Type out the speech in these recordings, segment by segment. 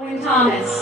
Owen Thomas.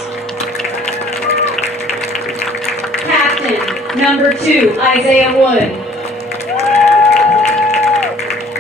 Captain, number two, Isaiah Wood.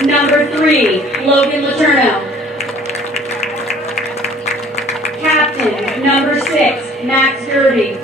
Number three, Logan Laterno. Captain, number six, Max Derby.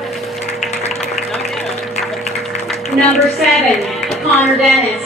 Number seven, Connor Dennis.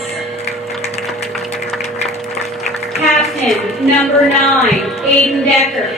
Captain, number nine, Aiden Decker.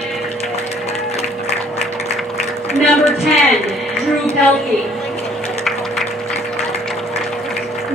Number 10, Drew Pelkey.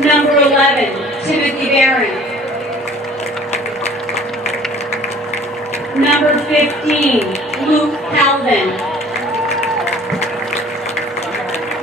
Number 11, Timothy Barron. Number 15, Luke Calvin.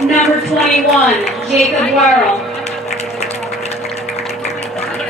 Number 21, Jacob Worrell.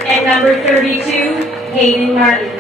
And number 32, Hayden Martin.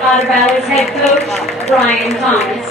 Otter Valley's head coach, Brian Thomas.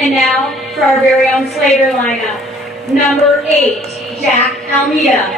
And now for our very own Slater lineup. Number 8, Jack Almeida.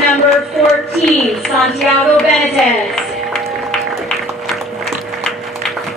Number 14, Santiago Benitez.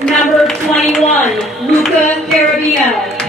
Number 21, Luca Carabino.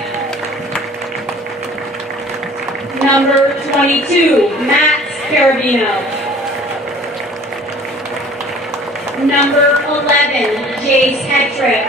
Number 22, Max Carabino. Number 11, Jace Hetrick.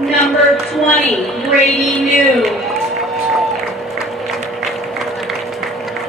Number 20, Brady New.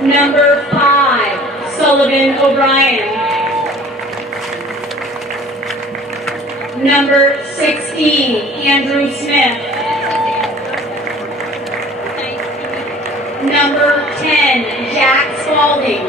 Number 5, Sullivan O'Brien. Number 16, Andrew Smith. Number 10, Jack Spalding.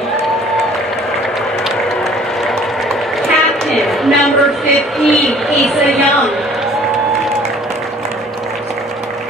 Number 15, Asa Young.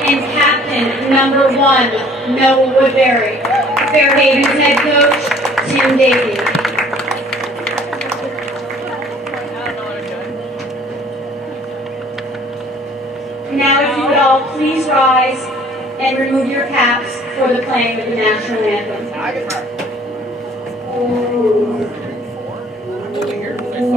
And Captain, number 1, Noah Woodbury. Fairhaven's head coach, Tim Davey. Now, if you would all please rise and remove your caps for the playing of the national anthem.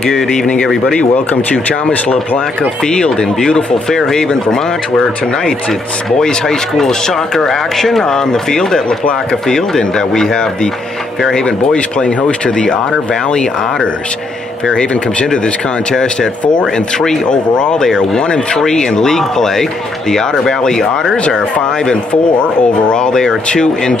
Good evening, everybody. Welcome to Thomas LaPlaca Field in beautiful Fairhaven, Vermont, where tonight it's boys high school soccer action on the field at LaPlaca Field, and uh, we have the Fairhaven boys playing host to the Otter Valley Otters. Fairhaven comes into this contest at four and three overall. They are one and three in league play. The Otter Valley Otters are five and four overall. They are two and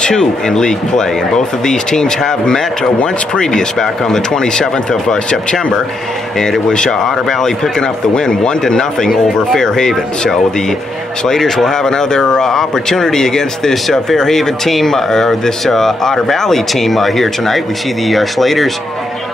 two in league play. And both of these teams have met uh, once previous back on the 27th of uh, September. And it was uh, Otter Valley picking up the win one to nothing over Fairhaven. So the Slaters will have another uh, opportunity against this uh, Fairhaven team, uh, or this Otter Valley team here tonight. We see the Slaters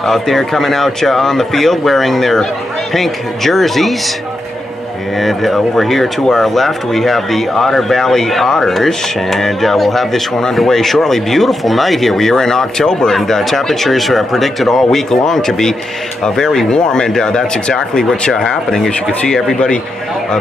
out there coming out uh, on the field wearing their pink jerseys. And uh, over here to our left, we have the Otter Valley Otters, and uh, we'll have this one underway shortly. Beautiful night here. We are in October, and uh, temperatures are predicted all week long to be uh, very warm, and uh, that's exactly what's happening. As you can see, everybody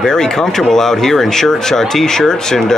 very comfortable out here in shirts, t-shirts, and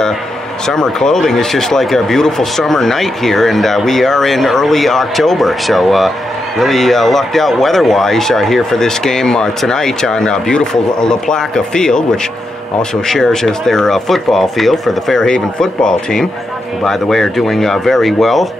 summer clothing. It's just like a beautiful summer night here, and we are in early October, so really uh, lucked out weather-wise uh, here for this game uh, tonight on beautiful La Placa Field, which also shares as their uh, football field for the Fairhaven football team, who, by the way, are doing uh, very well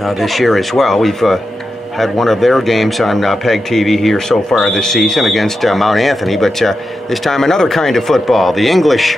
uh, this year as well. We've had one of their games on PEG TV here so far this season against Mount Anthony, but this time another kind of football, the English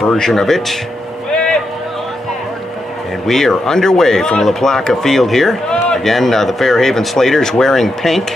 version of it. And we are underway from La Placa Field here. Again, uh, the Fairhaven Slaters wearing pink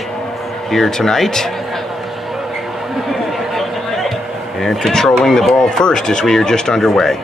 here tonight. And controlling the ball first as we are just underway.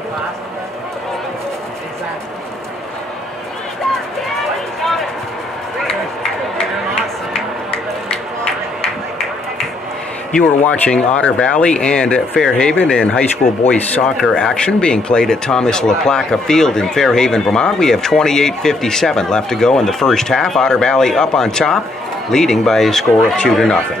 You are watching Otter Valley and Fairhaven in high school boys soccer action being played at Thomas LaPlaca Field in Fairhaven, Vermont. We have 28:57 left to go in the first half. Otter Valley up on top, leading by a score of two to nothing.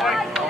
I didn't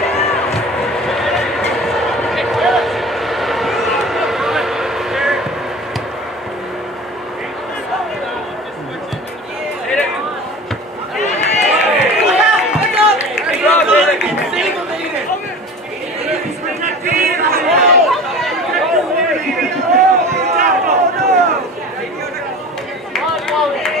No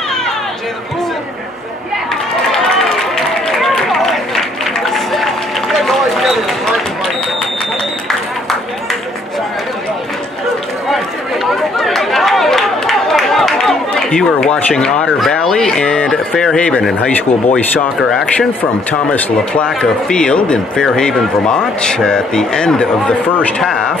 school boys soccer action from Thomas LaPlaca Field in Fair Haven, Vermont. At the end of the first half,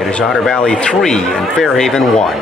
it is Otter Valley 3 and Fair Haven 1.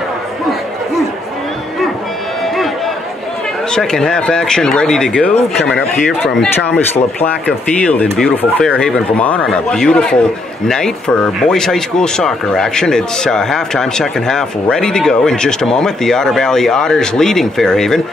Second half action ready to go. Coming up here from Thomas LaPlaca Field in beautiful Fair Haven, Vermont on a beautiful night for boys high school soccer action. It's uh, halftime, second half ready to go in just a moment. The Otter Valley Otters leading Fair Haven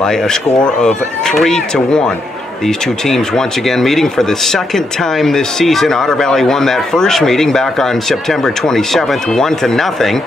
by a score of 3 to 1. These two teams once again meeting for the second time this season. Otter Valley won that first meeting back on September 27th, 1 to nothing.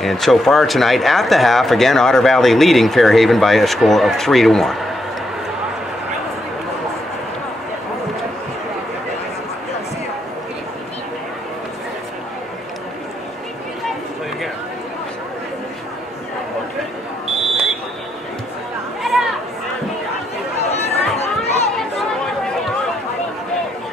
And so far tonight at the half, again, Otter Valley leading Fair Haven by a score of 3 to 1.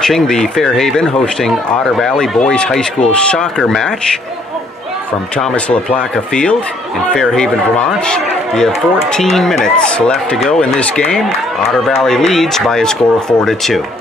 watching the Fair Haven hosting Otter Valley Boys High School soccer match from Thomas LaPlaca Field in Fair Haven, Vermont. We have 14 minutes left to go in this game. Otter Valley leads by a score of 4 to 2.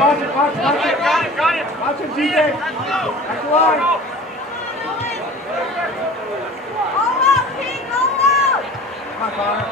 Watch it, watch it, watch it. Got it, got it. Watch it, DJ. That's the line. All out, Pete, all out! Come on, Connor.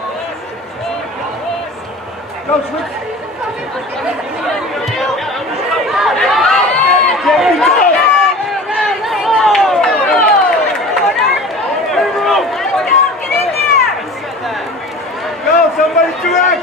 Go, switch. Jamie, go. Let's go, get in there! Go, somebody direct.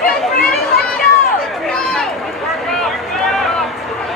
Get ready, let's go! Mark up. Now somebody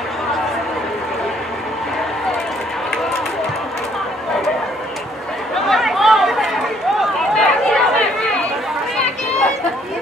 got to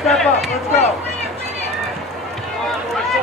step up. Let's go.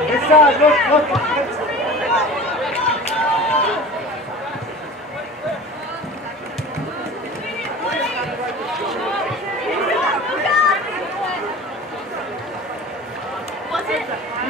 This side, look, look.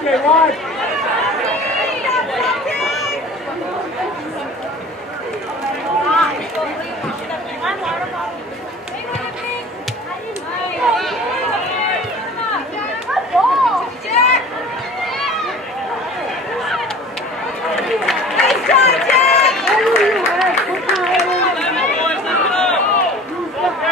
DJ, wide.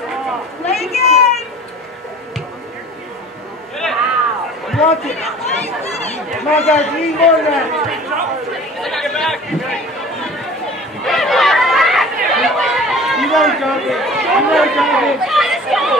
Play again! Watch it. Come on, guys, we more than that. Get back. You ready, Jonathan? You ready, Jonathan?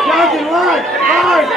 Jonathan, line, line.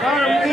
Connor, we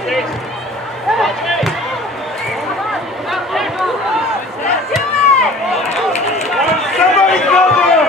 Somebody go there.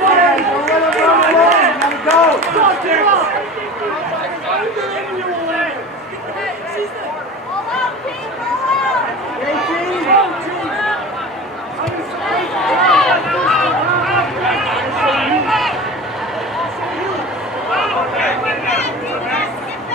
Yeah, don't let him run alone. Let him go.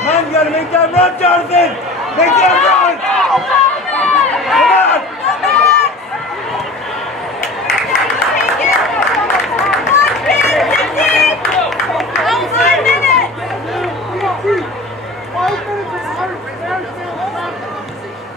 Man, make run, Jonathan! Make that run! Come on!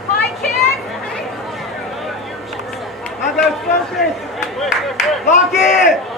High kick! Now guys, focus! Lock in!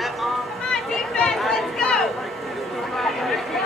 Come on, defense, let's go!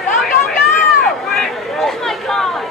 Go, go, go! Oh my god!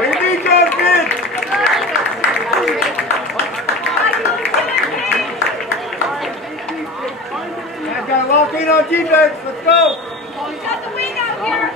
Make a knee, Jonathan! Man, gotta lock in on defense. Let's go! Got the wing out here!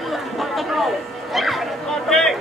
Okay.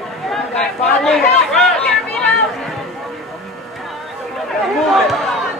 Five minutes. Gotta move it.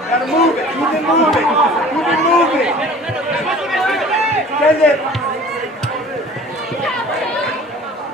Gotta move it. Keep it moving. Keep it moving. Send it.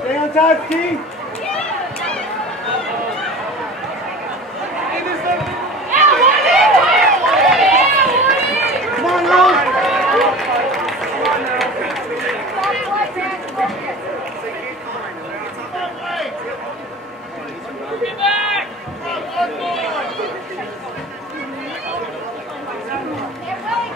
Stay on top, T.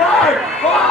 Five! Five!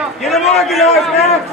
Get him organized, Max.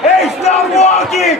Hey, stop walking!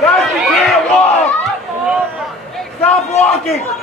Guys, we can't walk! Stop walking!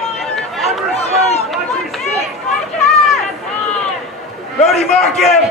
Brody, mark him!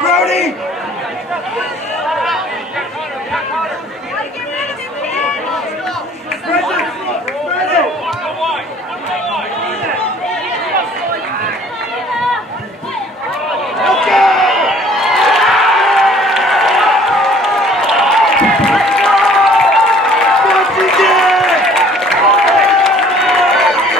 Brody!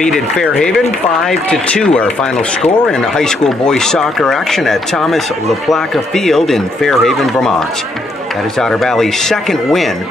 Defeated Fair Haven 5 to 2, our final score in high school boys soccer action at Thomas LaPlaca Field in Fair Haven, Vermont. That is Otter Valley's second win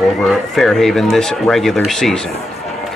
over Fair Haven this regular season.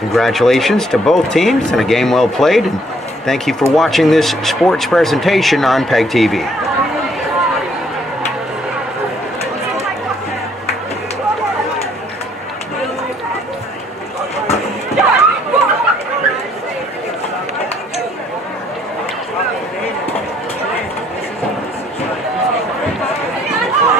Congratulations to both teams and a game well played. And thank you for watching this sports presentation on PEG TV.